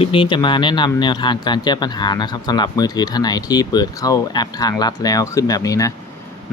ลิปนี้จะมาแนะนำแนวทางการแก้ปัญหานะครับสำหรับมือถือท่านไหนที่เปิดเข้าแอปทางลัดแล้วขึ้นแบบนี้นะ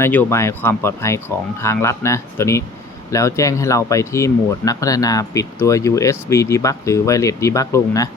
นโยบายความปลอดภัยของทางลัดนะ ตัวนี้แล้วแจ้งให้เราไปที่โหมดนักพัฒนาปิดตัว USB debug หรือ wireless debug ลงนะ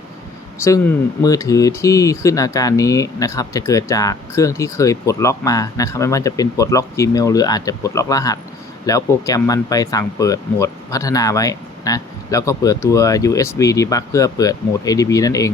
ซึ่งมือถือที่ขึ้นอาการนี้นะครับ จะเกิดจากเครื่องที่เคยปลดล็อกมานะครับ ไม่ว่าจะเป็นปลดล็อก Gmail หรืออาจจะปลดล็อกรหัส แล้วโปรแกรมมันไปสั่งเปิดโหมดพัฒนาไว้ นะ แล้วก็เปิดตัว USB debug เพื่อเปิดโหมด ADB นั่นเอง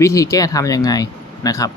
วิธีแก้ทำยังไงนะครับ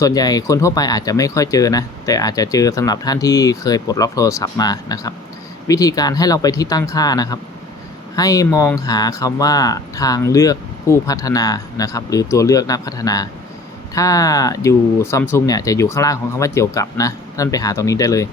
ส่วนใหญ่คนทั่วไปอาจจะไม่ค่อยเจอนะ แต่อาจจะเจอสำหรับท่านที่เคยปลดล็อกโทรศัพท์มานะครับ วิธีการให้เราไปที่ตั้งค่านะครับ ให้มองหาคำว่าทางเลือกผู้พัฒนานะครับ หรือตัวเลือกนักพัฒนา ถ้าอยู่ซัมซุงเนี่ยจะอยู่ข้างล่างของคำว่าเกี่ยวกับนะ ท่านไปหาตรงนี้ได้เลย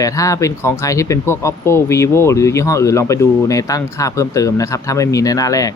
แต่ถ้าเป็นของใครที่เป็นพวก oppo vivo หรือยี่ห้ออื่นลองไปดูในตั้งค่าเพิ่มเติมนะครับ ถ้าไม่มีในหน้าแรก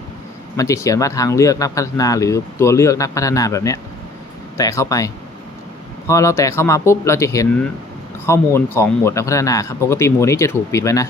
มันจะเขียนว่าทางเลือกนักพัฒนา หรือตัวเลือกนักพัฒนาแบบเนี้ย แตะเข้าไป พอเราแตะเข้ามาปุ๊บ เราจะเห็นข้อมูลของหมวดนักพัฒนาครับ ปกติหมวดนี้จะถูกปิดไว้นะ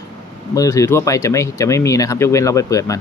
มือถือทั่วไปจะไม่จะไม่มีนะครับยกเว้นเราไปเปิดมัน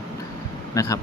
นะครับ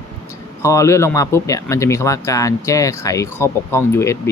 พอเลื่อนลงมาปุ๊บเนี่ย มันจะมีคำว่าการแก้ไขข้อบกพร่อง USB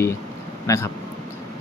นะครับ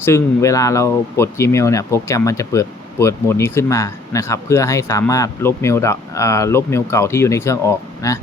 ซึ่งเวลาเราปลด Gmail เนี่ย โปรแกรมมันจะเปิด เปิดโหมดนี้ขึ้นมานะครับ เพื่อให้สามารถลบเมลดอ่าลบเมลเก่าที่อยู่ในเครื่องออกนะ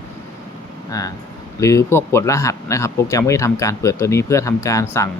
หรือพวกปลดรหัสนะครับ โปรแกรมก็จะทำการเปิดตัวนี้เพื่อทำการสั่ง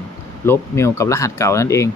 ลบเมลกับรหัสเก่านั่นเอง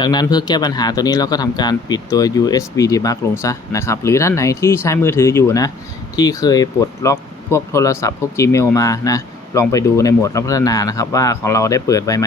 ดังนั้นเพื่อแก้ปัญหาตัวนี้เราก็ทำการปิดตัว USB debug ลงซะนะครับ หรือท่านไหนที่ใช้มือถืออยู่นะ ที่เคยปลดล็อกพวกโทรศัพท์พวก Gmail มานะลองไปดูในโหมดรับพัฒนานะครับ ว่าของเราได้เปิดไว้ไหม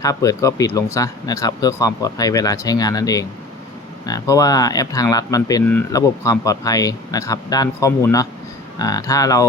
ถ้าเปิดก็ปิดลงซะนะครับ เพื่อความปลอดภัยเวลาใช้งานนั่นเอง นะเพราะว่าแอปทางลัดมันเป็นระบบความปลอดภัยนะครับ ด้านข้อมูลเนาะอ่าถ้าเรา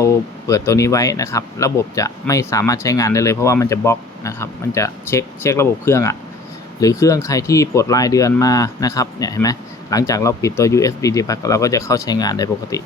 เปิดตัวนี้ไว้นะครับ ระบบจะไม่สามารถใช้งานได้เลย เพราะว่ามันจะบล็อกนะครับ มันจะเช็คเช็คระบบเครื่องอะหรือเครื่องใครที่ปลดรายเดือนมานะครับเนี่ยเห็นไหมหลังจากเราปิดตัว USB debug เราก็จะเข้าใช้งานได้ปกติ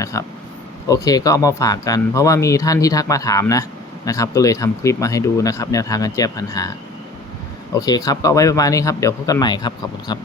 นะครับ โอเคก็เอามาฝากกัน เพราะว่ามีท่านที่ทักมาถามนะนะครับ ก็เลยทำคลิปมาให้ดูนะครับ แนวทางการแก้ปัญหา โอเคครับ ก็ไว้ประมาณนี้ครับ เดี๋ยวพบกันใหม่ครับ ขอบคุณครับ